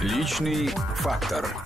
Личный фактор.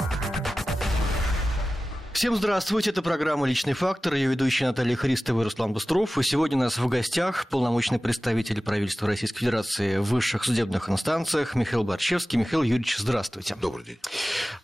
Всем здравствуйте, это программа «Личный фактор», ее ведущие Наталья Христова и Руслан Быстров. И сегодня у нас в гостях полномочный представитель правительства Российской Федерации в высших судебных инстанциях Михаил Борчевский. Михаил Юрьевич, здравствуйте. Добрый день.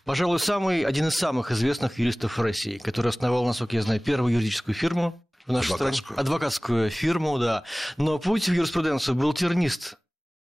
Пожалуй, самый, один из самых известных юристов России, который основал, насколько я знаю, первую юридическую фирму в нашей Адвокатскую. стране. Адвокатскую фирму, да. Но путь в юриспруденцию был тернист,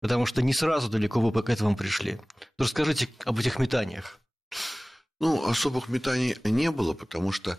потому что не сразу далеко вы к этому пришли. Расскажите об этих метаниях. Ну, особых метаний не было, потому что э,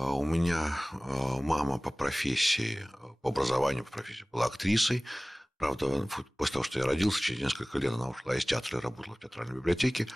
у меня э, мама по профессии, э, по образованию, по профессии была актрисой. Правда, после того, что я родился, через несколько лет она ушла из театра и работала в театральной библиотеке.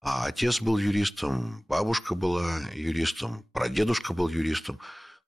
А отец был юристом, бабушка была юристом, прадедушка был юристом.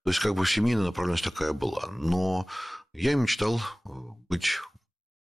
То есть, как бы семейная направленность такая была. Но я мечтал быть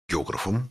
географом,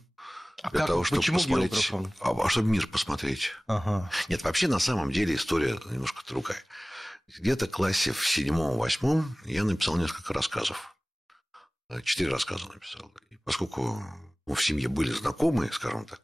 А для как- того, чтобы почему посмотреть, географом? а, чтобы мир посмотреть. Ага. Нет, вообще на самом деле история немножко другая. Где-то в классе в седьмом-восьмом я написал несколько рассказов. Четыре рассказа написал. И поскольку ну, в семье были знакомые, скажем так,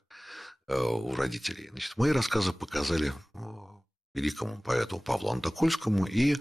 э, у родителей, значит, мои рассказы показали э, великому поэту Павлу Антокольскому и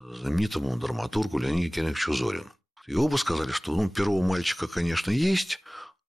знаменитому драматургу Леониду Генриховичу Зорину. И оба сказали, что ну, перо у мальчика, конечно, есть,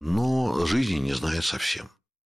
но жизни не знает совсем.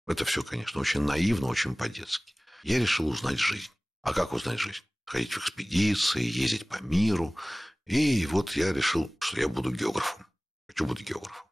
Это все, конечно, очень наивно, очень по-детски. Я решил узнать жизнь. А как узнать жизнь? Ходить в экспедиции, ездить по миру. И вот я решил, что я буду географом. Хочу быть географом.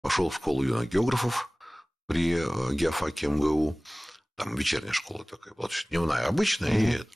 Пошел в школу юных географов при э, геофаке МГУ. Там вечерняя школа такая была, дневная, обычная. и это.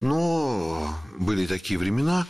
Но были такие времена,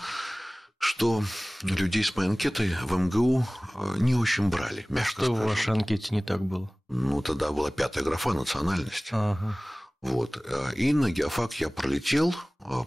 что людей с моей анкетой в МГУ э, не очень брали, мягко Что в скажем. вашей анкете не так было? Ну, тогда была пятая графа национальность. Ага. Вот. Э, И на геофак я пролетел,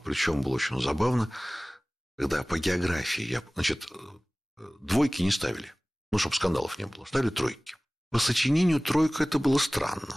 причем было очень забавно, когда по географии я, значит, э, двойки не ставили, ну, чтобы скандалов не было, ставили тройки. По сочинению тройка это было странно,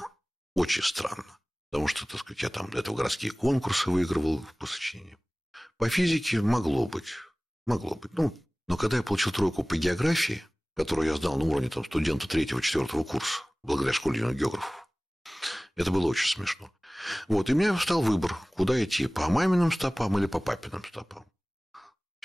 очень странно, потому что, так сказать, я там это в городские конкурсы выигрывал по сочинению. По физике могло быть, могло быть. Ну, но когда я получил тройку по географии, которую я сдал на уровне там, студента третьего-четвертого курса, благодаря школе юных географов, это было очень смешно. Вот, и у меня встал выбор, куда идти, по маминым стопам или по папиным стопам.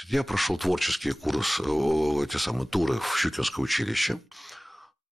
Я прошел творческий курс, э, эти самые туры в Щукинское училище.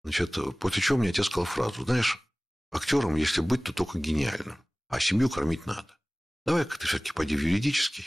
Значит, после чего мне отец сказал фразу, знаешь, актером, если быть, то только гениальным, а семью кормить надо. Давай-ка ты все-таки пойди в юридический,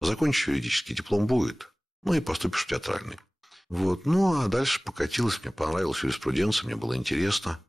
закончишь юридический, диплом будет, ну и поступишь в театральный. Вот. Ну, а дальше покатилось, мне понравилась юриспруденция, мне было интересно.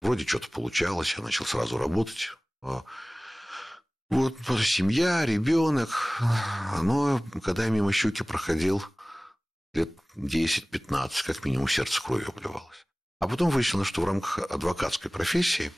Вроде что-то получалось, я начал сразу работать. А, Вот семья, ребенок. Но когда я мимо щуки проходил лет 10-15, как минимум сердце кровью обливалось. А потом выяснилось, что в рамках адвокатской профессии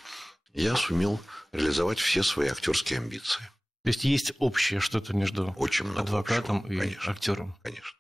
я сумел реализовать все свои актерские амбиции. То есть есть общее что-то между Очень много адвокатом общего, и конечно. актером. Конечно.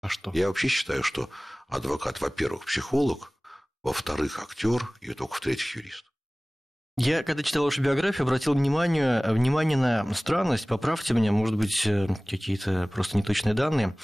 А что? Я вообще считаю, что адвокат, во-первых, психолог, во-вторых, актер, и только в-третьих, юрист. Я, когда читал вашу биографию, обратил внимание, внимание на странность, поправьте меня, может быть, э, какие-то просто неточные данные.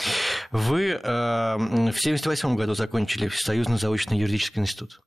Вы э, в 1978 году закончили Союзный заочный юридический институт,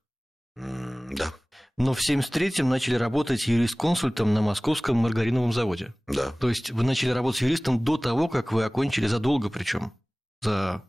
Да, но в 1973 начали работать юрист-консультом на московском маргариновом заводе. да. То есть вы начали работать юристом до того, как вы окончили задолго причем, за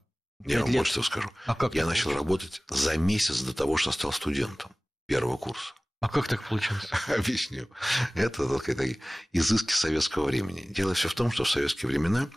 Я вам лет. больше всего скажу. А как Я начал получилось? работать за месяц до того, что стал студентом первого курса. А как так получилось? Объясню. Это сказать, изыски советского времени. Дело все в том, что в советские времена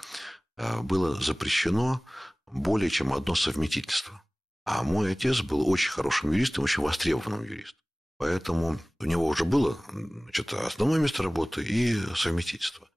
э, было запрещено более чем одно совместительство. А мой отец был очень хорошим юристом, очень востребованным юристом. Поэтому у него уже было значит, основное место работы и совместительство.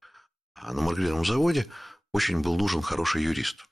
А на маргариновом заводе очень был нужен хороший юрист.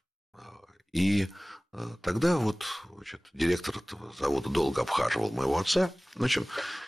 И э, тогда вот значит, директор этого завода долго обхаживал моего отца. Общем,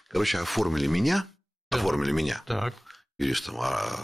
короче, оформили меня, Да. оформили меня Так. юристом. А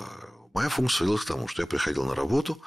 моя функция сводилась к тому, что я приходил на работу,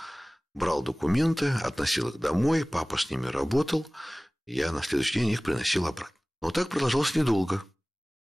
брал документы, относил их домой, папа с ними работал, я на следующий день их приносил обратно. Но так продолжалось недолго.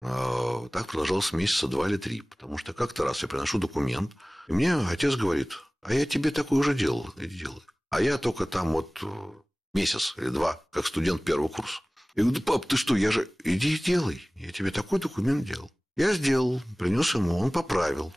А, Так продолжалось месяца два или три, потому что как-то раз я приношу документ, и мне отец говорит, а я тебе такой уже делал, иди делай. А я только там вот э, месяц или два, как студент первого курса. Я говорю, пап, ты что, я же... Иди и делай, я тебе такой документ делал. Я сделал, принес ему, он поправил,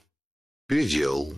переделал.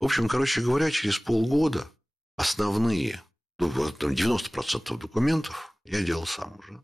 В общем, короче говоря, через полгода основные, ну, 90% документов я делал сам уже.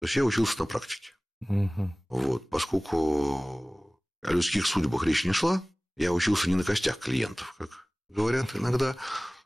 То есть я учился на практике. Угу. Вот, поскольку о людских судьбах речь не шла, я учился не на костях клиентов, как говорят иногда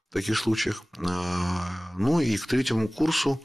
в таких случаях. А, ну и к третьему курсу,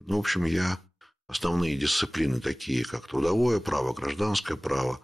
в общем, я основные дисциплины, такие как трудовое право, гражданское право,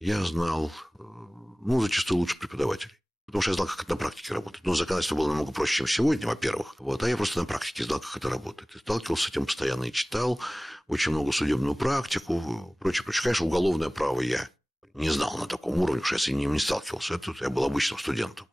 я знал, э, ну, зачастую лучше преподавателей. Потому что я знал, как это на практике работает. Но законодательство было намного проще, чем сегодня, во-первых. Вот. А я просто на практике знал, как это работает. И сталкивался с этим постоянно и читал. Очень много судебную практику, прочее, прочее. Конечно, уголовное право я не знал на таком уровне, что я с ним не сталкивался. Это я был обычным студентом.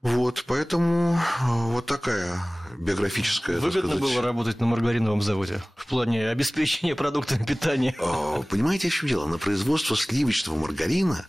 Вот, поэтому э, вот такая биографическая... Выгодно сказать... было работать на маргариновом заводе в плане обеспечения продуктами питания. А, понимаете, в чем дело? На производство сливочного маргарина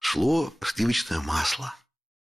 шло сливочное масло.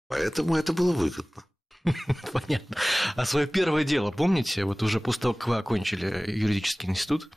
Поэтому это было выгодно. Понятно. А свое первое дело, помните, вот уже после того, как вы окончили юридический институт?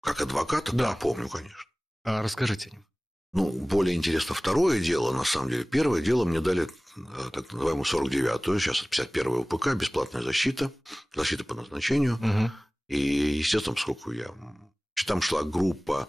Как адвоката? Да, да помню, конечно. А расскажите о нем. Ну, более интересно второе дело, на самом деле. Первое дело мне дали э, так называемую 49-ю, сейчас 51-ю УПК, бесплатная защита, защита по назначению. Угу. И, естественно, поскольку я... Там шла группа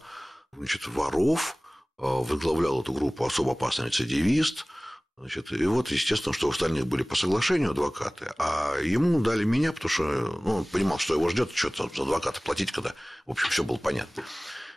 значит, воров, э, возглавлял эту группу особо опасный рецидивист – Значит, и вот, естественно, что у остальных были по соглашению адвокаты, а ему дали меня, потому что ну, он понимал, что его ждет, что-то за адвоката платить, когда, в общем, все было понятно.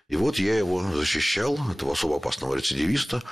И вот я его защищал, этого особо опасного рецидивиста.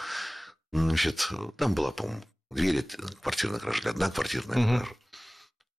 Значит, там была, по-моему, две квартирная кража, одна квартирная угу. кража.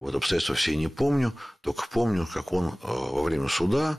Вот обстоятельства все не помню, только помню, как он э, во время суда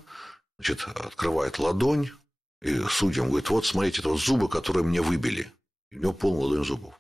значит, открывает ладонь, и судьям говорит, вот смотрите, это вот зубы, которые мне выбили. И у него полная ладонь зубов.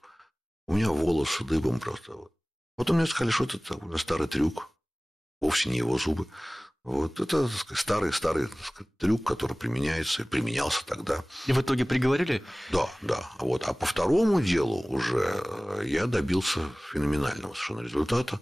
У меня волосы дыбом просто. Вот. Потом мне сказали, что это довольно старый трюк. Вовсе не его зубы. Вот это старый-старый трюк, который применяется и применялся тогда. И в итоге приговорили? Да, да. Вот. А по второму делу уже э, я добился феноменального совершенно результата.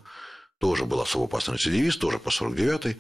Тоже был особо опасный рецидивист, тоже по 49-й.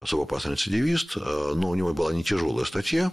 Особо опасный рецидивист, э, но у него была не тяжелая статья.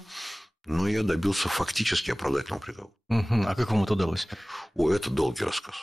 Но я добился фактически оправдательного приговора. Угу. А как вам это удалось? О, это долгий рассказ.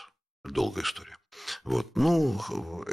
Долгая история. Вот. Ну,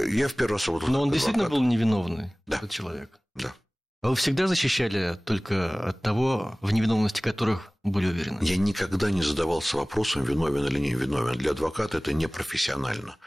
я в первый раз работал. Но он действительно был невиновный, да. этот человек. Да. А вы всегда защищали только от того, в невиновности которых были уверены? Я никогда не задавался вопросом, виновен или не виновен. Для адвоката это непрофессионально.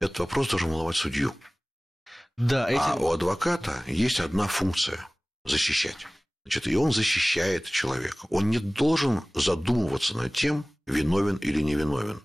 Этот вопрос должен волновать судью. Да, эти... А у адвоката есть одна функция – защищать. Значит, и он защищает человека. Он не должен задумываться над тем, виновен или невиновен.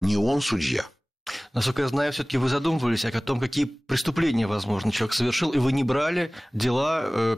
Не он судья. Насколько я знаю, все-таки вы задумывались о том, какие преступления, возможно, человек совершил, и вы не брали дела э,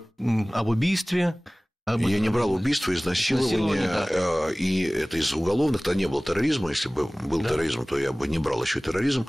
об убийстве. Об... Я не брал убийство, изнасилование, да. э, и это из уголовных, то не было терроризма. Если бы был да. терроризм, то я бы не брал еще терроризм.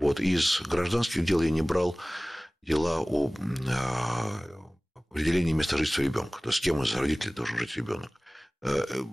Вот из гражданских дел я не брал дела о э, определение места жительства ребенка, то есть с кем из родителей должен жить ребенок. Э, э,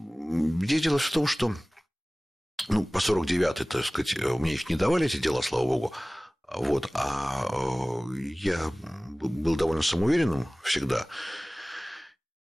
здесь дело в том, что ну, по 49-й, так сказать, мне их не давали, эти дела, слава богу, вот, а э, я был довольно самоуверенным всегда,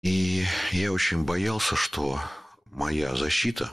и я очень боялся, что моя защита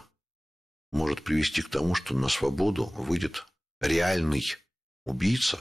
может привести к тому, что на свободу выйдет реальный убийца,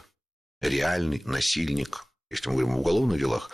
реальный насильник, если мы говорим о уголовных делах,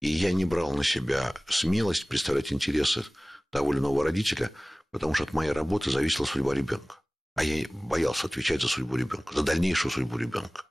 и я не брал на себя смелость представлять интересы того или иного родителя, потому что от моей работы зависела судьба ребенка. А я боялся отвечать за судьбу ребенка, за дальнейшую судьбу ребенка.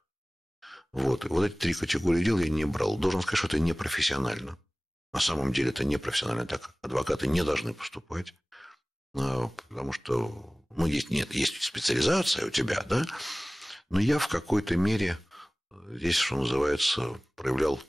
Вот. И вот эти три категории дел я не брал. Должен сказать, что это непрофессионально. На самом деле это непрофессионально. Так адвокаты не должны поступать. А, потому что, ну, есть, нет, есть специализация у тебя, да, но я в какой-то мере здесь, что называется, проявлял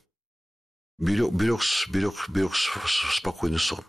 берег, берег, берег, берег спокойный сон.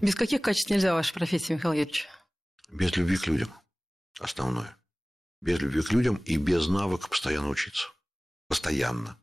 Без каких качеств нельзя в вашей профессии, Михаил Юрьевич? Без любви к людям. Основное. Без любви к людям и без навыка постоянно учиться. Постоянно.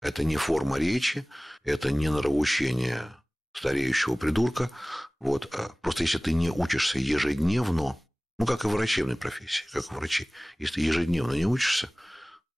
Это не форма речи, это не нравоучение стареющего придурка. Вот. А просто если ты не учишься ежедневно, ну, как и в врачебной профессии, как и врачи, если ты ежедневно не учишься,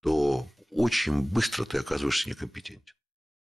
то очень быстро ты оказываешься некомпетентен.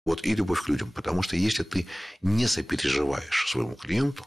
Вот и любовь к людям. Потому что если ты не сопереживаешь своему клиенту,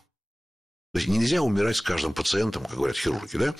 То есть нельзя умирать с каждым пациентом, как говорят хирурги, да?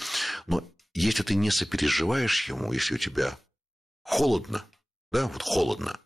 Но если ты не сопереживаешь ему, если у тебя холодно, да, вот холодно,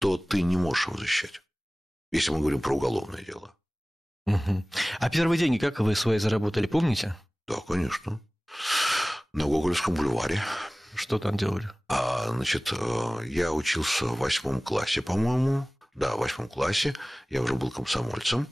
то ты не можешь его защищать. Если мы говорим про уголовное дело. Угу. А первые деньги как вы свои заработали, помните? Да, конечно. На Гоголевском бульваре. Что там делали? А, значит, э, я учился в восьмом классе, по-моему. Да, в восьмом классе. Я уже был комсомольцем.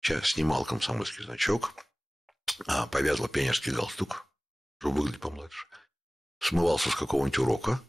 Сейчас снимал комсомольский значок. А, повязал пионерский галстук, чтобы выглядеть помладше. Смывался с какого-нибудь урока.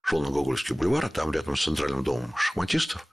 Шел на Гоголевский бульвар, а там рядом с центральным домом шахматистов.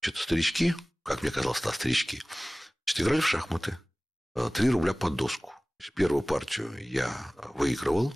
Что-то старички, как мне казалось, да, старички, значит, играли в шахматы. Э, три рубля под доску. Первую партию я выигрывал,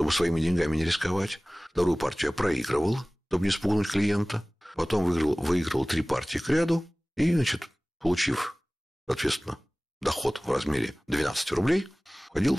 чтобы своими деньгами не рисковать. Вторую партию я проигрывал, чтобы не спугнуть клиента. Потом выиграл, выиграл три партии к ряду. И, значит, получив, соответственно, доход в размере 12 рублей, уходил,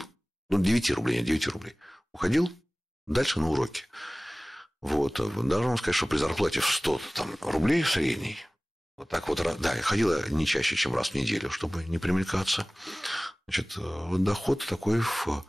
ну, 9 рублей, нет, 9 рублей, уходил дальше на уроки. Вот. Должен вам сказать, что при зарплате в 100 там, рублей в средней, вот так вот, да, я ходила не чаще, чем раз в неделю, чтобы не примелькаться. Значит, вот доход такой в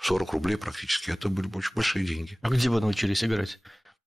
40 рублей практически. Это были очень большие деньги. А где вы научились играть?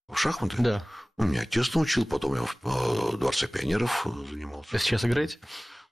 В шахматы? Да. У меня отец научил, потом я в Дворце пионеров занимался. А сейчас играете?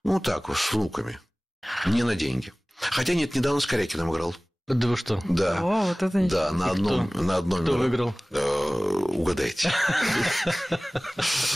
Ну, так, с внуками. Не на деньги. Хотя нет, недавно с Корякиным играл. Да вы что? Да. О, вот это да, на одном, кто? на одном. Кто выиграл? Э, угадайте.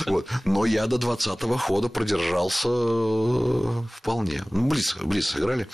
вот. Но я до 20-го хода продержался э, вполне. Ну, близко, близко сыграли.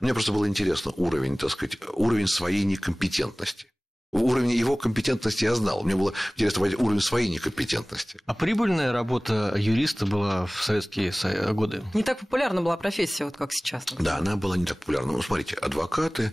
Мне просто было интересно уровень, так сказать, уровень своей некомпетентности. Уровень его компетентности я знал. Мне было интересно понять уровень своей некомпетентности. А прибыльная работа юриста была в советские годы? Не так популярна была профессия, вот как сейчас. Например. Да, она была не так популярна. Ну, смотрите, адвокаты,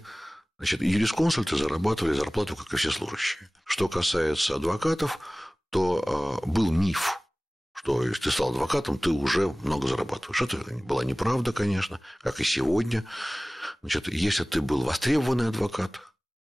значит, юрисконсульты зарабатывали зарплату, как и все служащие. Что касается адвокатов, то э, был миф, что если ты стал адвокатом, ты уже много зарабатываешь. Это была неправда, конечно, как и сегодня. Значит, если ты был востребованный адвокат,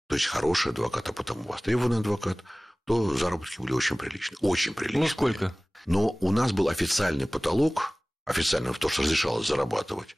то есть хороший адвокат, а потом востребованный адвокат, то заработки были очень приличные. Очень приличные. Ну, сколько? Но у нас был официальный потолок, официально то, что разрешалось зарабатывать,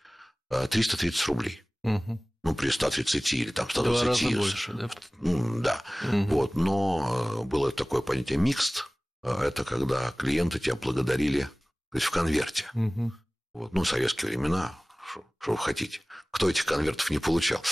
330 рублей. Угу. Ну, при 130 или там 120. Два раза больше, да? Да. Угу. Вот. Но было такое понятие микст. Это когда клиенты тебя благодарили то есть в конверте. Угу. Вот. Ну, советские времена, что, вы хотите. Кто этих конвертов не получал?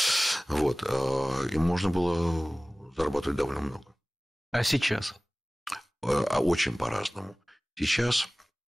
Вот. И можно было зарабатывать довольно много. А сейчас? А очень по-разному. Сейчас,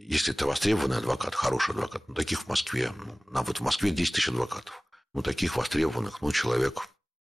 если ты востребованный адвокат, хороший адвокат, ну, таких в Москве, ну, нам вот в Москве 10 тысяч адвокатов. Ну, таких востребованных, ну, человек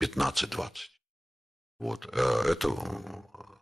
15-20. Вот. Это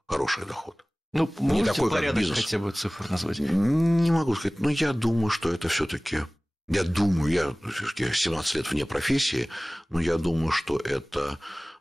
хороший доход. Ну, не такой, порядок как хотя бы цифр назвать? Не могу сказать. Но я думаю, что это все-таки я думаю, я, я 17 лет вне профессии, но я думаю, что это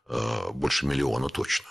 э, больше миллиона точно.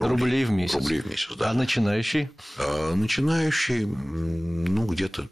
Рублей, рублей в месяц. Рублей в месяц, да. А начинающий? А, начинающий, ну, где-то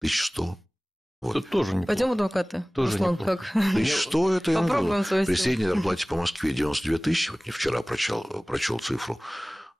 1100. Вот. Это тоже неплохо. Пойдем в адвокаты. Тоже Руслан, неплохо. как? 1100 это Попробуем говорю, При средней зарплате по Москве 92 тысячи, вот не вчера прочел, прочел цифру,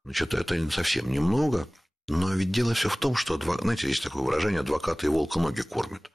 значит, это совсем немного. Но ведь дело все в том, что, знаете, есть такое выражение, адвокаты и волка ноги кормят.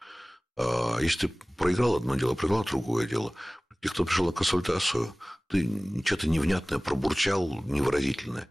А если ты проиграл одно дело, проиграл другое дело, и кто пришел на консультацию, ты что-то невнятное пробурчал, невыразительное,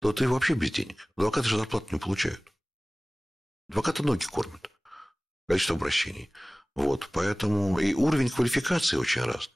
то ты вообще без денег. Адвокаты же зарплату не получают. Адвокаты ноги кормят. Количество обращений. Вот, поэтому и уровень квалификации очень разный.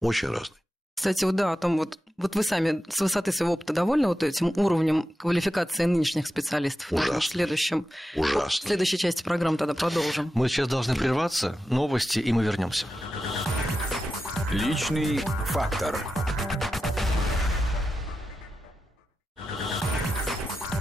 Очень разный. Кстати, вот да, о том вот, вот вы сами с высоты своего опыта довольны вот этим уровнем квалификации нынешних специалистов? Ужасно. В следующем, Ужасно. В следующей части программы тогда продолжим. Мы сейчас должны прерваться, новости, и мы вернемся. Личный фактор.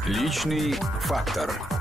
Личный фактор.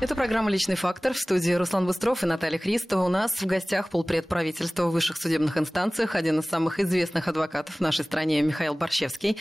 Это программа «Личный фактор» в студии Руслан Быстров и Наталья Христова. У нас в гостях полпред правительства в высших судебных инстанциях, один из самых известных адвокатов в нашей стране Михаил Борщевский.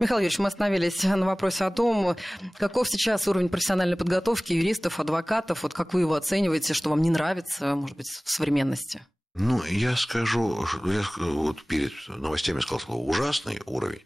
Михаил Юрьевич, мы остановились на вопросе о том, каков сейчас уровень профессиональной подготовки юристов, адвокатов, вот как вы его оцениваете, что вам не нравится, может быть, в современности? Ну, я скажу, я вот перед новостями сказал слово «ужасный уровень».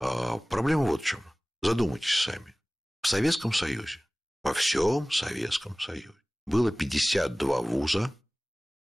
А проблема вот в чем. Задумайтесь сами. В Советском Союзе во всем Советском Союзе. было 52 вуза,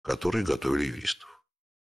которые готовили юристов.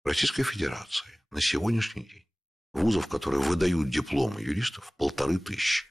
В Российской Федерации на сегодняшний день вузов, которые выдают дипломы юристов, полторы тысячи.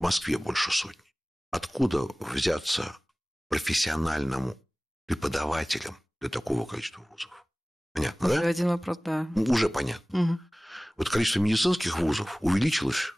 В Москве больше сотни. Откуда взяться профессиональному преподавателям для такого количества вузов? Понятно, Уже да? один вопрос, да. Уже понятно. Мгм. Вот количество медицинских вузов увеличилось,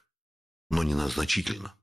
но не значительно.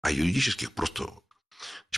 А юридических просто...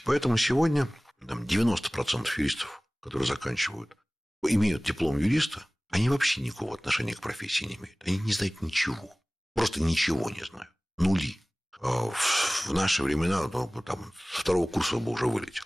Поэтому сегодня там, 90% юристов, которые заканчивают, имеют диплом юриста, они вообще никакого отношения к профессии не имеют. Они не знают ничего. Просто ничего не знают. Нули. А В наши времена, ну, там, второго курса бы уже вылетел.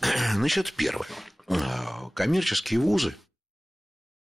Значит, первое. А, Коммерческие вузы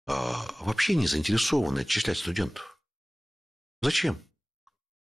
а, вообще не заинтересованы отчислять студентов. Зачем?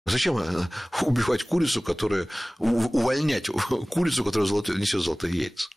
Зачем э, убивать курицу, которая... Увольнять курицу, которая золото- несет золотые яйца?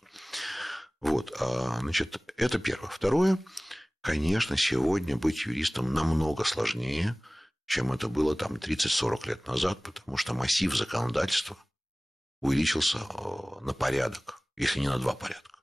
Вот, а, значит, это первое. Второе, конечно, сегодня быть юристом намного сложнее, чем это было там 30-40 лет назад, потому что массив законодательства увеличился э, на порядок, если не на два порядка.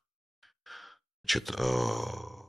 Значит, э,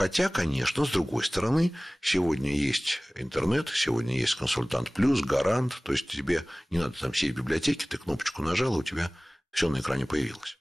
хотя, конечно, с другой стороны, сегодня есть интернет, сегодня есть консультант плюс, гарант, то есть тебе не надо там сидеть в библиотеке, ты кнопочку нажал, и у тебя все на экране появилось.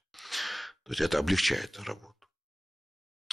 То есть это облегчает работу.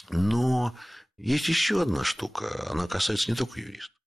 Но есть еще одна штука, она касается не только юристов.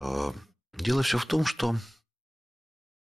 А, Дело все в том, что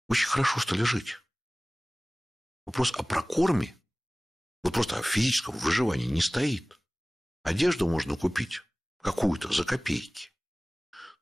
очень хорошо стали жить. Вопрос о прокорме, вот просто о физическом выживании не стоит. Одежду можно купить какую-то за копейки.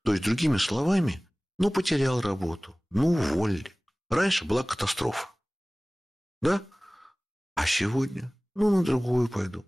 То есть, другими словами, ну, потерял работу, ну, уволили. Раньше была катастрофа. Да? А сегодня, ну, на другую пойду.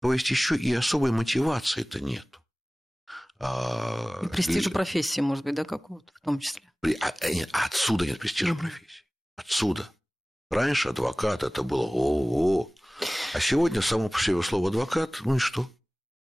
То есть, еще и особой мотивации-то нет. А, И престижа и- профессии, может быть, да, какого-то в том числе. а, а нет, отсюда нет престижа профессии. Отсюда. Раньше адвокат это было о А сегодня само по себе слово адвокат, ну и что?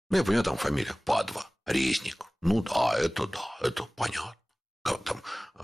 Ну, я понимаю, там фамилия Падва, Резник. Ну да, это да, это понятно. Как там э,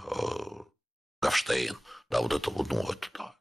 Кавштейн, да, вот это вот, ну, это да,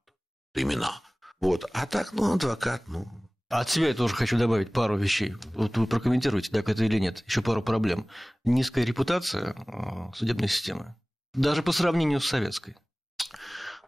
это имена. Вот. А так, ну, адвокат, ну, А От себя я тоже хочу добавить пару вещей. Вот вы прокомментируете, так это или нет. Еще пару проблем. Низкая репутация э, судебной системы. Даже по сравнению с советской.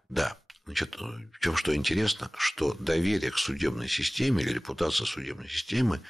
Да. Значит, в чем что интересно, что доверие к судебной системе или репутация судебной системы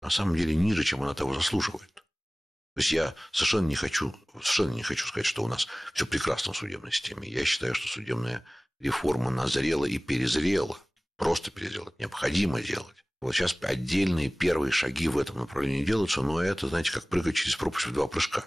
на самом деле ниже, чем она того заслуживает. То есть я совершенно не хочу, совершенно не хочу сказать, что у нас все прекрасно в судебной системе. Я считаю, что судебная реформа назрела и перезрела. Просто перезрела. Это необходимо делать. Вот сейчас отдельные первые шаги в этом направлении делаются, но это, знаете, как прыгать через пропасть в два прыжка.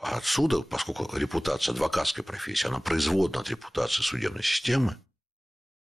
А отсюда, поскольку репутация адвокатской профессии, она производна от репутации судебной системы,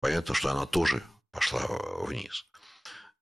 понятно, что она тоже пошла вниз.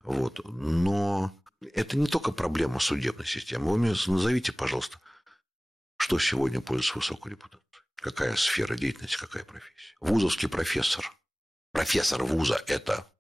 Вот. Но это не только проблема судебной системы. Вы мне назовите, пожалуйста, что сегодня пользуется высокой репутацией? Какая сфера деятельности, какая профессия? Вузовский профессор. Профессор вуза – это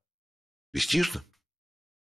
престижно?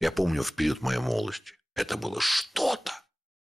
Я помню в период моей молодости. Это было что-то.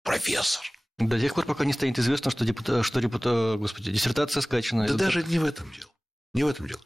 Профессор. До тех пор, пока не станет известно, что, депута... что репута... Господи, диссертация скачана. Да даже не в этом дело. Не в этом дело.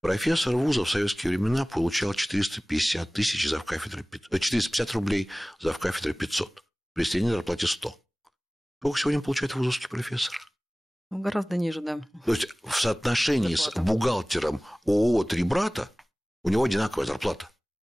Профессор вуза в советские времена получал 450 тысяч за кафедры, 450 рублей за кафедры 500. При средней зарплате 100. Сколько сегодня получает вузовский профессор? Ну, гораздо ниже, да. То есть в соотношении с Зарплата. бухгалтером ООО «Три брата» у него одинаковая зарплата.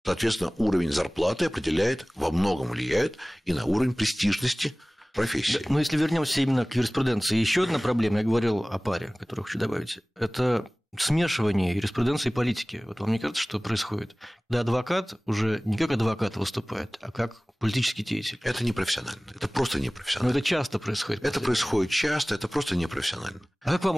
Соответственно, уровень зарплаты определяет, во многом влияет и на уровень престижности профессии. Да, Но если вернемся именно к юриспруденции, еще одна проблема, я говорил о паре, которую хочу добавить, это смешивание юриспруденции и политики. Вот вам не кажется, что происходит? Когда адвокат уже не как адвокат выступает, а как политический деятель. Это непрофессионально. Это просто Но непрофессионально. это часто происходит. Это происходит часто, это просто непрофессионально. А как вам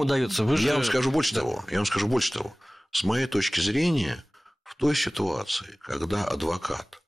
удается? Вы же... Я вам скажу больше Да. того. Я вам скажу больше того. С моей точки зрения, в той ситуации, когда адвокат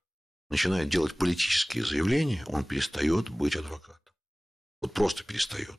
начинает делать политические заявления, он перестает быть адвокатом. Вот просто перестает.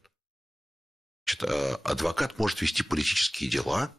Значит, а адвокат может вести политические дела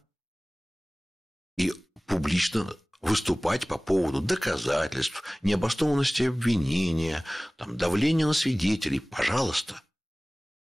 и публично выступать по поводу доказательств, необоснованности обвинения, там, давления на свидетелей. Пожалуйста.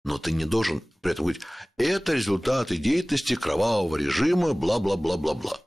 Но ты не должен при этом говорить, это результаты деятельности кровавого режима, бла-бла-бла-бла-бла.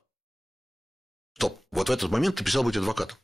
Стоп. вот в этот момент ты перестал быть адвокатом.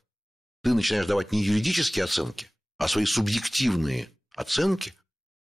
Ты начинаешь давать не юридические оценки, а свои субъективные оценки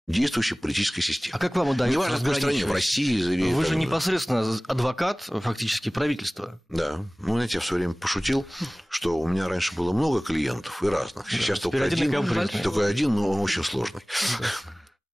действующей политической системы. А как вам удается Неважно, в какой стране, в России или... Вы там, же непосредственно адвокат фактически правительства. Да. Ну, знаете, я все время пошутил, что у меня раньше было много клиентов и разных. Сейчас теперь только один только один, но он очень сложный.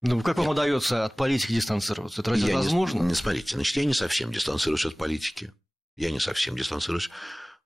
Ну, как вам удается от политики дистанцироваться? Это разве Я не- возможно? Не, смотрите, значит, я не совсем дистанцируюсь от политики. Я не совсем дистанцируюсь.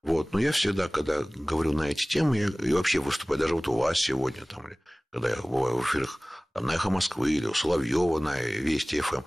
Вот. Но я всегда, когда говорю на эти темы, я, и вообще выступаю, даже вот у вас сегодня, там, или когда я бываю в эфирах на «Эхо Москвы» или у Соловьева на «Вести ФМ»,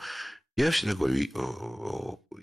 я всегда говорю, э,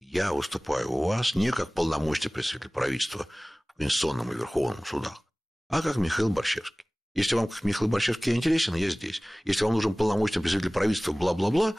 я выступаю у вас не как полномочный представитель правительства в Конституционном и Верховном судах, а как Михаил Борщевский. Если вам как Михаил Борщевский интересен, я здесь. Если вам нужен полномочный представитель правительства, бла-бла-бла,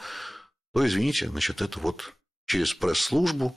то, извините, значит, это вот через пресс-службу,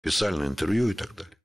специальное интервью и так далее.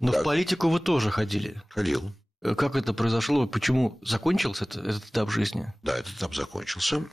Но Так. в политику вы тоже ходили. Ходил. Э, Как это произошло? Почему закончился это- этот этап жизни? Да, этот этап закончился.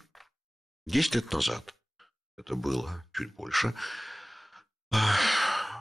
Десять лет назад, это было чуть больше,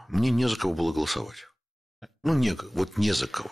мне не за кого было голосовать. Ну, не, вот не за кого.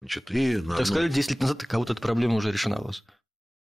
Значит, и на Так одну- сказали, 10 лет назад, как будто эта проблема уже решена у вас.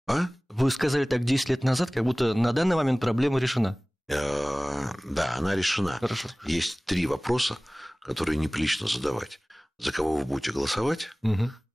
А? Вы сказали так 10 лет назад, как будто на данный момент проблема решена. Э, Да, она решена. Хорошо. Есть три вопроса, которые неприлично задавать. За кого вы будете голосовать,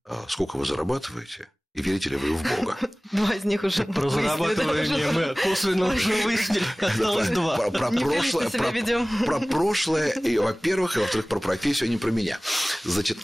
а, сколько вы зарабатываете, и верите ли вы в Бога. Два из них уже Про зарабатывание мы косвенно уже выяснили. Осталось два. Про, прошлое, про, ведем. про прошлое, и, во-первых, и во-вторых, про профессию, а не про меня. Значит,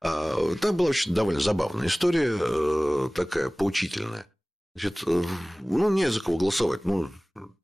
а, там была очень довольно забавная история, э, такая поучительная. Значит, э, ну, не за кого голосовать. Ну,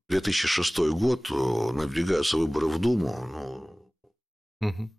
2006 год, э, надвигаются выборы в Думу, ну, Мгм.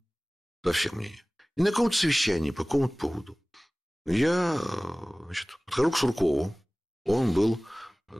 совсем не. И на каком-то совещании по какому-то поводу я э, значит, подхожу к Суркову. Он был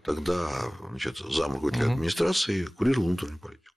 тогда значит, зам руководителя Мгм. администрации, курировал внутреннюю политику.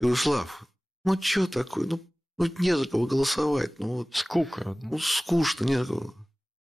И говорю, Слав, ну что такое? Ну, ну не за кого голосовать. Ну, вот, Скука. ну скучно, не за кого.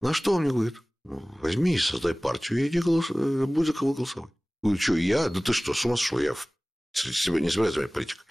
На что он мне говорит? Ну, возьми и создай партию, и иди голос... э, будь за кого голосовать. Говорю, что, я? Да ты что, с ума сошел? Я в- себя не собираюсь занимать политикой.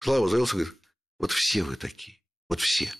Слава завелся, говорит, вот все вы такие, вот все.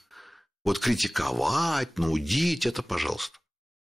Вот критиковать, нудить, это пожалуйста.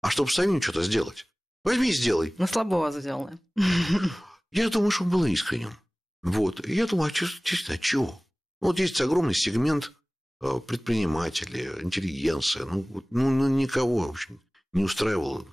А чтобы самим что-то сделать, возьми и сделай. На слабого сделано. Я думаю, что он был искренним. Вот. Я думаю, а честно, а чего? Ну, Вот есть огромный сегмент э, предпринимателей, интеллигенция. Ну, ну, ну, никого, в общем, не устраивало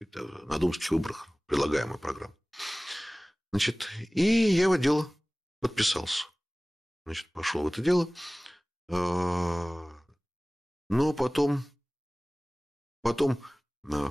это на думских выборах предлагаемая программа. Значит, и я в это дело подписался. Значит, пошел в это дело. Э, Но потом, потом, э,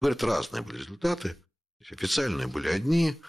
говорят, разные были результаты. Официальные были одни.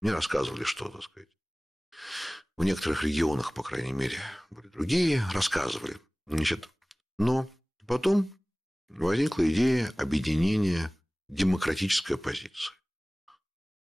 Мне рассказывали, что, так сказать, в некоторых регионах, по крайней мере, были другие, рассказывали. Значит, но потом возникла идея объединения демократической оппозиции.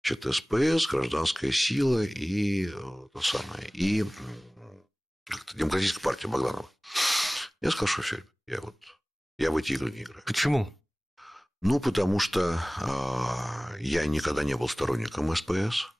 Значит, СПС, гражданская сила и э, то самое, и демократическая партия Богданова. Я сказал, что все, я вот я в эти игры не играю. Почему? Ну, потому что а, я никогда не был сторонником СПС.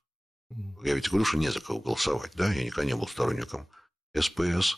Я ведь говорю, что не за кого голосовать, да? Я никогда не был сторонником СПС.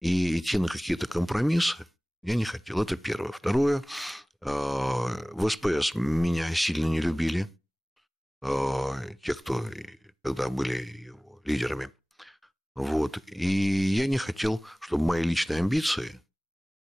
И идти на какие-то компромиссы я не хотел. Это первое. Второе. а, В СПС меня сильно не любили. а, Те, кто тогда были его лидерами. Вот. И я не хотел, чтобы мои личные амбиции,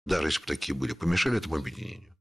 даже если бы такие были, помешали этому объединению.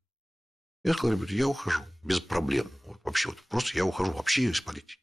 Я сказал, ребята, я ухожу без проблем. Вот, вообще, вот, просто я ухожу вообще из политики.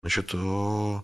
Значит, э, ну,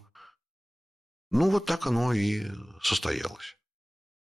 вот так оно и состоялось.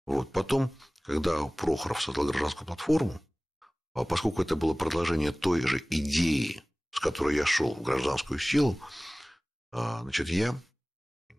Вот. Потом, когда Прохоров создал гражданскую платформу, а поскольку это было продолжение той же идеи, с которой я шел в гражданскую силу, а, значит, я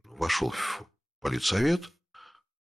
вошел в политсовет,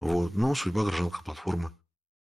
вот, но судьба гражданской платформы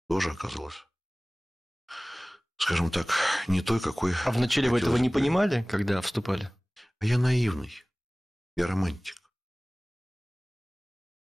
тоже оказалась скажем так, не той, какой... А вначале вы этого не понимали, когда вступали? А я наивный. Я романтик.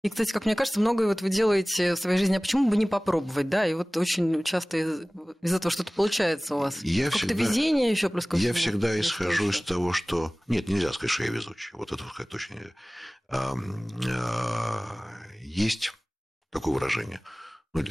И, кстати, как мне кажется, многое вот вы делаете в своей жизни, а почему бы не попробовать, да? И вот очень часто из, из этого что-то получается у вас. Я всегда- везение еще плюс Я всегда Или исхожу из того, что... Нет, нельзя сказать, что я везучий. Вот это сказать точно нельзя. А, а, есть такое выражение, ну,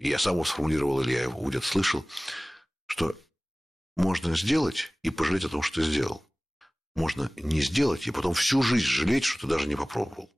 я сам его сформулировал, или я его где-то слышал, что можно сделать и пожалеть о том, что ты сделал. Можно не сделать и потом всю жизнь жалеть, что ты даже не попробовал.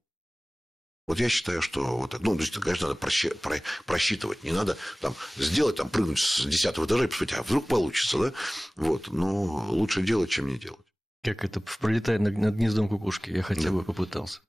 Вот я считаю, что вот. Ну, то есть, конечно, надо просчитывать. Не надо там сделать, там, прыгнуть с десятого этажа и посмотреть, а вдруг получится, да? Вот. Но лучше делать, чем не делать. Как это пролетает над, над гнездом кукушки, я хотя бы попытался.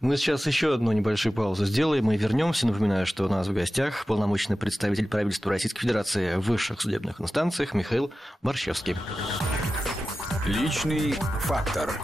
Мы сейчас еще одну небольшую паузу сделаем и вернемся. Напоминаю, что у нас в гостях полномочный представитель правительства Российской Федерации в высших судебных инстанциях Михаил Борщевский. Личный фактор.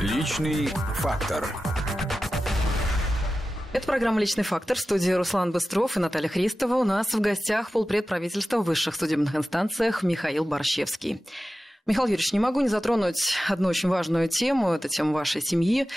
Личный фактор. Это программа «Личный фактор». В студии Руслан Быстров и Наталья Христова. У нас в гостях полпред правительства в высших судебных инстанциях Михаил Борщевский. Михаил Юрьевич, не могу не затронуть одну очень важную тему. Это тема вашей семьи.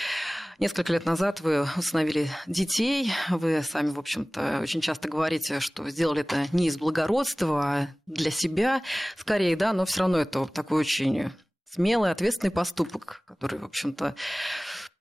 Несколько лет назад вы установили детей. Вы сами, в общем-то, очень часто говорите, что сделали это не из благородства, а для себя скорее, да, но все равно это такой очень смелый, ответственный поступок, который, в общем-то,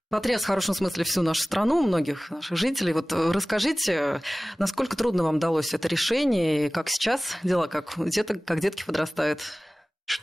потряс в хорошем смысле всю нашу страну, многих наших жителей. Вот расскажите, насколько трудно вам далось это решение, и как сейчас дела, как деток, как детки подрастают?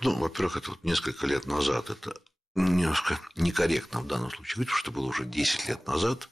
Ну, во-первых, это вот несколько лет назад, это немножко некорректно в данном случае говорить, потому что было уже 10 лет назад,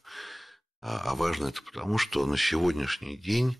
а, а важно это потому, что на сегодняшний день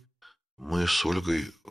мы с Ольгой э,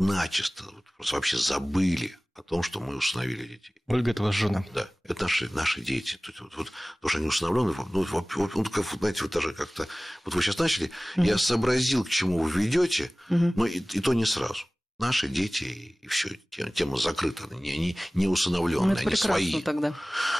начисто просто вообще забыли о том, что мы установили детей. Ольга, это ваша жена? Да, это наши, наши дети. Вот, вот, то, что они установлены, ну, вот, вот, как, знаете, вот даже как-то... Вот вы сейчас начали, угу. я сообразил, к чему вы ведете, угу. но и, и то не сразу. Наши дети, и все, тема закрыта, они, они не усыновленные, ну, они свои. тогда.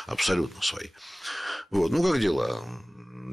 Абсолютно свои. Вот, ну, как дела?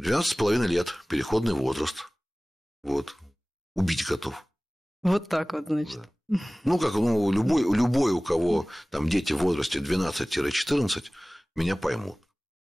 12,5 лет, переходный возраст. Вот. Убить готов. Вот так вот, значит. Да. Ну, как ну, любой, любой, у кого там дети в возрасте 12-14, меня поймут.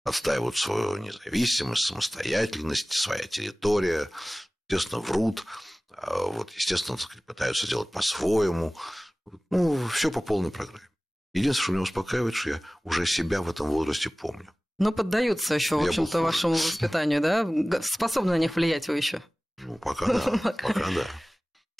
Отстаивают свою независимость, самостоятельность, своя территория, естественно, врут, а вот, естественно, сказать, пытаются сделать по-своему. Ну, все по полной программе. Единственное, что меня успокаивает, что я уже себя в этом возрасте помню. Но поддаются еще, в общем-то, вашему воспитанию, да? Способны на них влиять вы еще? Ну, пока да. Пока да.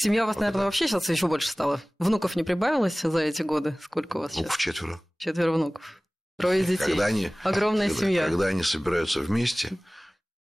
Семья у вас, вот наверное, да. вообще сейчас еще больше стала. Внуков не прибавилось за эти годы? Сколько у вас Внуков сейчас? четверо. Четверо внуков. Трое детей. Когда они, Огромная когда, семья. Когда они собираются вместе,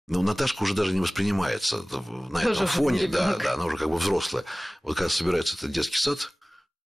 ну, Наташка уже даже не воспринимается на Тоже этом фоне. Ребенок. Да, да, она уже как бы взрослая. Вот когда собирается этот детский сад,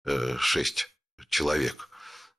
э, шесть человек,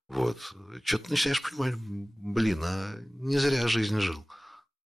вот, что ты начинаешь понимать, блин, а не зря жизнь жил.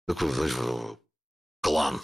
Такой клан.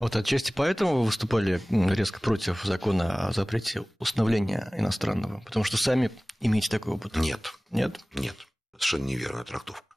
Вот отчасти поэтому вы выступали резко против закона о запрете установления иностранного, потому что сами имеете такой опыт. Нет. Нет? Нет. Совершенно неверная трактовка.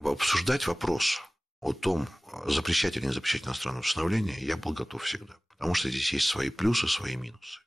Обсуждать вопрос о том, запрещать или не запрещать иностранное установление, я был готов всегда. Потому что здесь есть свои плюсы, свои минусы.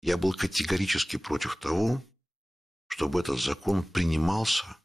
Я был категорически против того, чтобы этот закон принимался,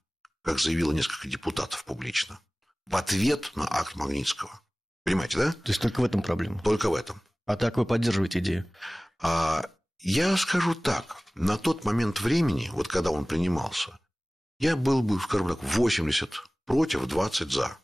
как заявило несколько депутатов публично, в ответ на акт Магнитского – Понимаете, да? То есть только в этом проблема? Только в этом. А так вы поддерживаете идею? А, я скажу так. На тот момент времени, вот когда он принимался, я был бы, скажем так, 80 против, 20 за.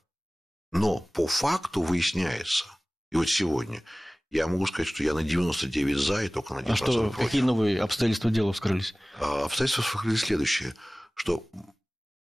Но по факту выясняется, и вот сегодня, я могу сказать, что я на 99 за и только на 10 А что, против. какие новые обстоятельства дела вскрылись? А, обстоятельства вскрылись следующее, что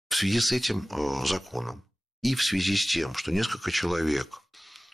в связи с этим э, законом и в связи с тем, что несколько человек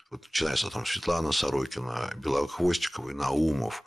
вот начинается там Светлана Сорокина, Белохвостиковый, Наумов,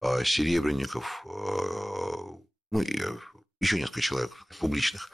а, Серебренников, а, ну и э, еще несколько человек публичных,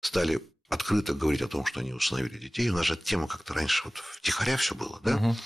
стали открыто говорить о том, что они установили детей. У нас же тема как-то раньше вот втихаря все было, да? Угу.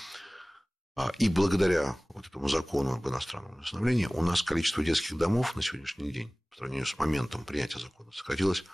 И благодаря вот этому закону об иностранном усыновлении у нас количество детских домов на сегодняшний день, по сравнению с моментом принятия закона, сократилось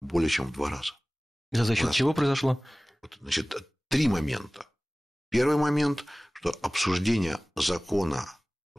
более чем в два раза. За счет нас... чего произошло? Вот, значит, три момента. Первый момент, что обсуждение закона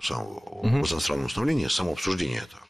самого, угу. о иностранном установлении, само обсуждение этого,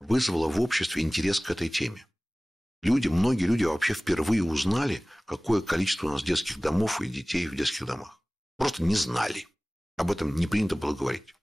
вызвало в обществе интерес к этой теме. Люди, многие люди вообще впервые узнали, какое количество у нас детских домов и детей в детских домах. Просто не знали. Об этом не принято было говорить.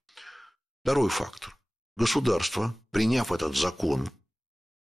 Второй фактор. Государство, приняв этот закон,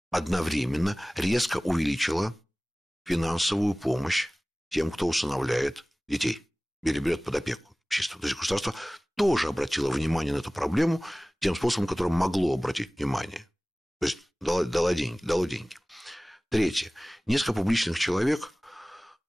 одновременно резко увеличила финансовую помощь тем, кто усыновляет детей или берет под опеку общества. То есть государство тоже обратило внимание на эту проблему тем способом, которым могло обратить внимание. То есть дало, дало, деньги, дало деньги. Третье. Несколько публичных человек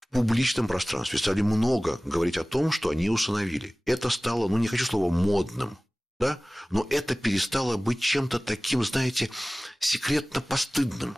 в публичном пространстве стали много говорить о том, что они усыновили. Это стало, ну не хочу слова модным, да, но это перестало быть чем-то таким, знаете, секретно постыдным,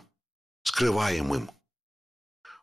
скрываемым.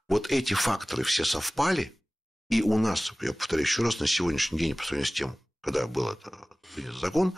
Вот эти факторы все совпали, и у нас, я повторяю еще раз, на сегодняшний день, по сравнению с тем, когда был это, принят закон,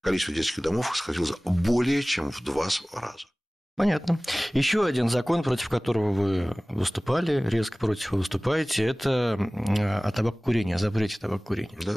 количество детских домов сократилось более чем в два раза. Понятно. Еще один закон, против которого вы выступали, резко против выступаете, это о табакокурении, о запрете табакокурения. Да.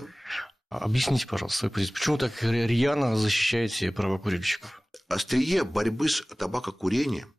Объясните, пожалуйста, свою позицию. Почему так рьяно защищаете права курильщиков? Острие борьбы с табакокурением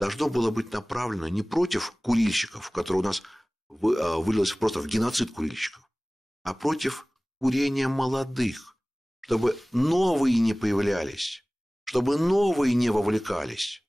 должно было быть направлено не против курильщиков, которые у нас вылилось просто в геноцид курильщиков, а против курения молодых, чтобы новые не появлялись, чтобы новые не вовлекались.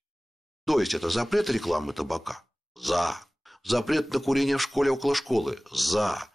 То есть это запрет рекламы табака? За. Запрет на курение в школе около школы? За.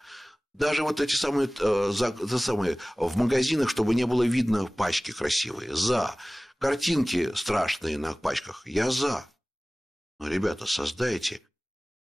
Даже вот эти самые, э, за самые в магазинах, чтобы не было видно пачки красивые. За. Картинки страшные на пачках. Я за. Но, ребята, создайте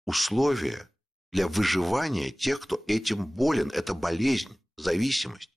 условия для выживания тех, кто этим болен. Это болезнь, зависимость.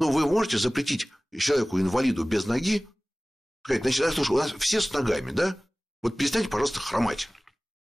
Ну, вы можете запретить человеку-инвалиду без ноги, сказать, значит, а, слушай, у нас все с ногами, да? Вот перестаньте, пожалуйста, хромать.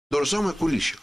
То же самое курильщик.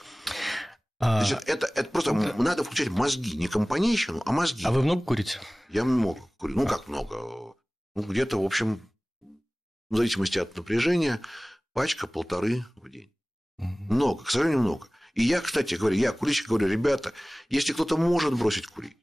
А... Значит, это, это просто да. надо включать мозги, не компанейщину, а мозги. А вы много курите? Я много курю. Ну, как много? Ну, где-то, в общем, в зависимости от напряжения, пачка полторы в день. Много, к сожалению, много. И я, кстати говорю, я курильщик говорю, ребята, если кто-то может бросить курить,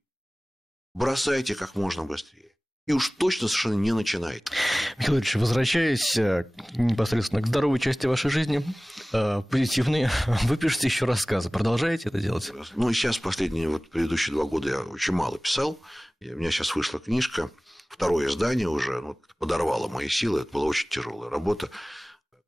бросайте как можно быстрее. И уж точно совершенно не начинайте. Михаил Ильич, возвращаясь э, непосредственно к здоровой части вашей жизни, э, позитивные, вы пишете еще рассказы. Продолжаете это делать? Ну, и сейчас последние, вот предыдущие два года я очень мало писал. У меня сейчас вышла книжка, второе издание уже, ну, подорвало мои силы, это была очень тяжелая работа.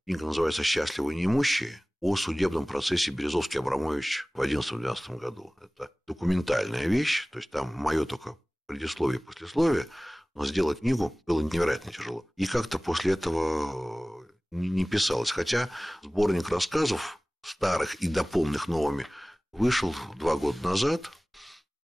Книга называется «Счастливые неимущие» о судебном процессе Березовский-Абрамович в 2011-2012 году. Это документальная вещь, то есть там мое только предисловие и послесловие, но сделать книгу было невероятно тяжело. И как-то после этого э, не писалось. Хотя сборник рассказов старых и дополненных новыми вышел два года назад.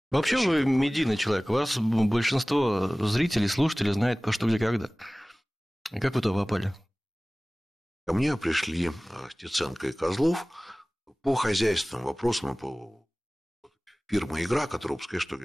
Вообще вы медийный человек. Вас большинство зрителей, слушателей знает по что, где, когда. И как вы туда попали? Ко мне пришли э, Стеценко и Козлов по хозяйственным вопросам, по фирме «Игра», которая выпускает что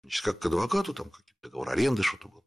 Значит, как к адвокату, там какие-то договоры аренды, что-то было.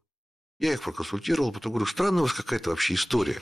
Я их проконсультировал, потом говорю, странная у вас какая-то вообще история.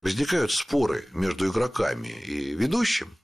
Возникают споры между игроками и ведущим,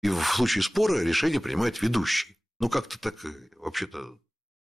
и в случае спора решение принимает ведущий. Ну, как-то так э, вообще-то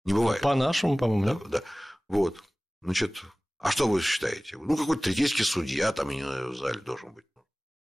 не бывает. По-нашему, по-моему, да? Да. Вот. Значит, а что вы считаете? Ну, какой-то третейский судья там в зале должен быть.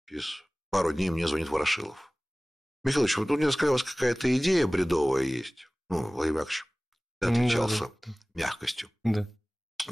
Через пару дней мне звонит Ворошилов. Михаил Ильич, вот у меня у вас какая-то идея бредовая есть. Ну, Владимир Яковлевич отличался да, да. мягкостью. Да.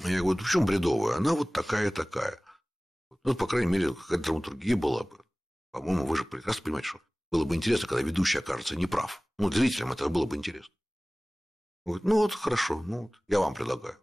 Я говорю, почему бредовая? Она вот такая-такая. Ну, по крайней мере, какая-то драматургия была бы. По-моему, вы же прекрасно понимаете, что было бы интересно, когда ведущий окажется неправ. Ну, зрителям это было бы интересно. Говорит, ну вот хорошо, ну вот, я вам предлагаю.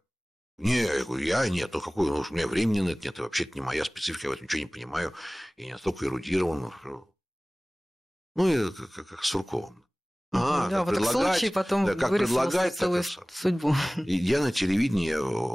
Не, я говорю, я нет, ну какой, ну, у меня времени нет, нет, вообще это не моя специфика, я в этом ничего не понимаю, и не настолько эрудирован. Ну, и как, как с Сурковым. А, да, вот предлагать, случае потом да, как предлагать целую так, судьбу. И я на телевидении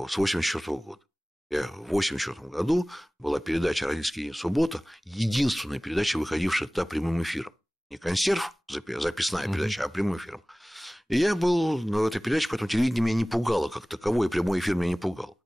с 84 -го года. Я в 84 году была передача «Родительский день суббота», единственная передача, выходившая тогда прямым эфиром. Не консерв, записная передача, а прямым эфиром. И я был на этой передаче, поэтому телевидение меня не пугало как таковое, и прямой эфир меня не пугал.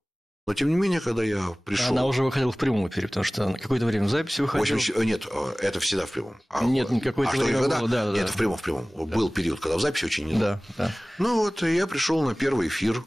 Но, тем не менее, когда я пришел... Она уже выходила в прямом эфире, потому что какое-то время в записи выходила. 80... Нет, э, это всегда в прямом. А, Нет, какое-то а время когда? было, да, да. Нет, в прямом, в прямом. Да. Был период, когда в записи очень не Да, да. Ну, вот я пришел на первый эфир.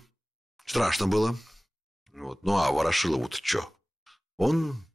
Страшно было. Вот. Ну, а Ворошилов вот что? Он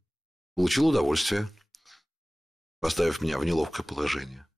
получил удовольствие, поставив меня в неловкое положение.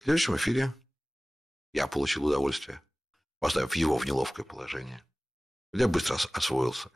В следующем эфире я получил удовольствие, поставив его в неловкое положение. Я быстро освоился.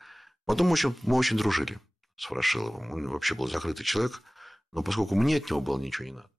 Потом мы очень, мы очень дружили с Ворошиловым. Он вообще был закрытый человек. Но поскольку мне от него было ничего не надо,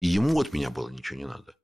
и ему от меня было ничего не надо,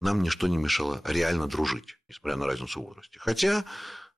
нам ничто не мешало реально дружить, несмотря на разницу в возрасте. Хотя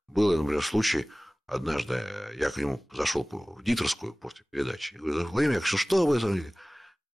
был, например, случай, однажды я к нему зашел в Дитерскую после передачи. Я говорю, Владимир Яковлевич, что вы...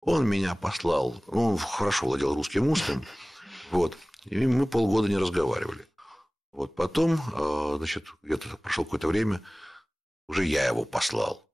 Он меня послал, ну, он хорошо владел русским устным, вот, и мы полгода не разговаривали. Вот потом, а, значит, где-то прошло какое-то время, уже я его послал.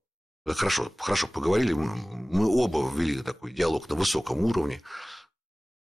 Хорошо, хорошо поговорили, мы оба ввели такой диалог на высоком уровне,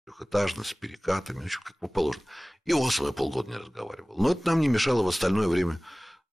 трехэтажно, с перекатами, общем, как положено. И он со мной полгода не разговаривал. Но это нам не мешало в остальное время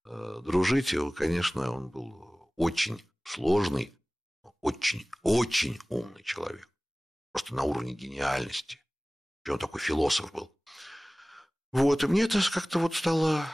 э, дружить. И, конечно, он был очень сложный, очень, очень умный человек. Просто на уровне гениальности. Он такой философ был. Вот, и мне это как-то вот стало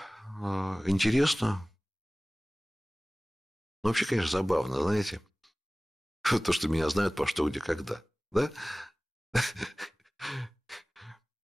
э, интересно. Ну, вообще, конечно, забавно, знаете, то, что меня знают по что, где, когда. Да?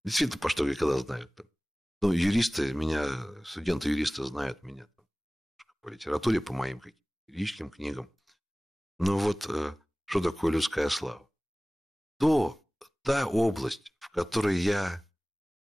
Действительно, по что, где, когда знают. Ну, юристы меня, студенты-юристы знают меня по литературе, по моим каким-то юридическим книгам. Но вот э, что такое людская слава? То, та область, в которой я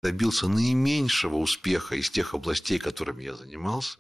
добился наименьшего успеха из тех областей, которыми я занимался,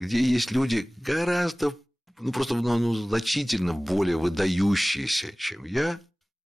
где есть люди гораздо, ну просто ну, ну, значительно более выдающиеся, чем я,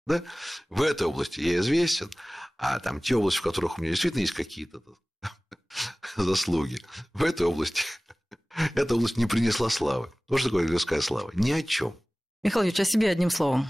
да? в этой области я известен, а там те области, в которых у меня действительно есть какие-то заслуги, в этой области эта область не принесла славы. Вот что такое людская слава? Ни о чем. Михаил Ильич, о себе одним словом.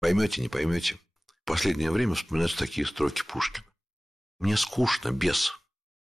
Поймете, не поймете. В последнее время вспоминаются такие строки Пушкина. Мне скучно, без.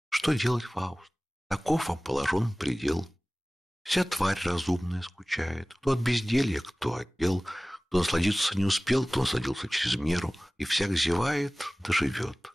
Что делать, Фауст? Таков вам положен предел. Вся тварь разумная скучает. Кто от безделья, кто от дел. Кто насладиться не успел, кто насладился через меру. И всяк зевает, доживет.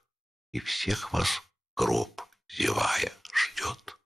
И всех вас гроб, зевая, ждет.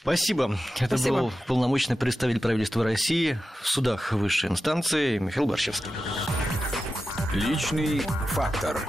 Спасибо. Это Спасибо. был полномочный представитель правительства России в судах высшей инстанции Михаил Борщевский. Личный фактор.